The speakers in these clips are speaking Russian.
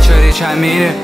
хочу речь о мире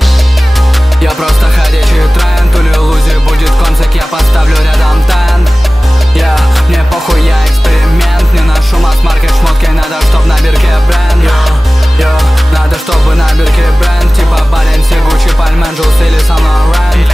Я просто ходячий тренд У Лилузи будет концик, я поставлю рядом тент. Я, yeah. мне похуй, я эксперимент Не ношу масс-маркет шмотки Надо, чтоб на бирке бренд. Yo, yo, надо, чтобы на бирке бренд Типа Баленси, Гуччи, Пальм, Энджелс или Сан Лорен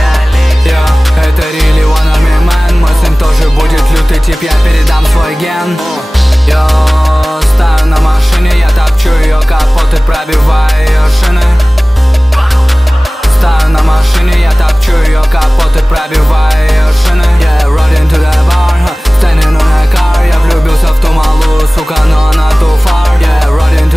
Я, это really one army man Мой сын тоже будет лютый тип, я передам свой ген.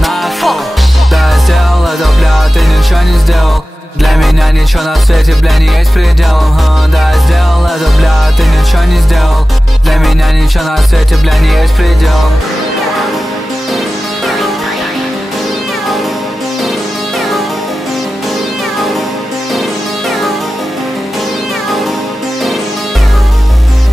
нахуй Да я сделал это, бля, ты ничего не сделал. Для меня ничего на свете, бля, не есть предел. А, Да, я сделал это, бля, ты ничего не сделал. Для меня ничего на свете, бля, не есть предел.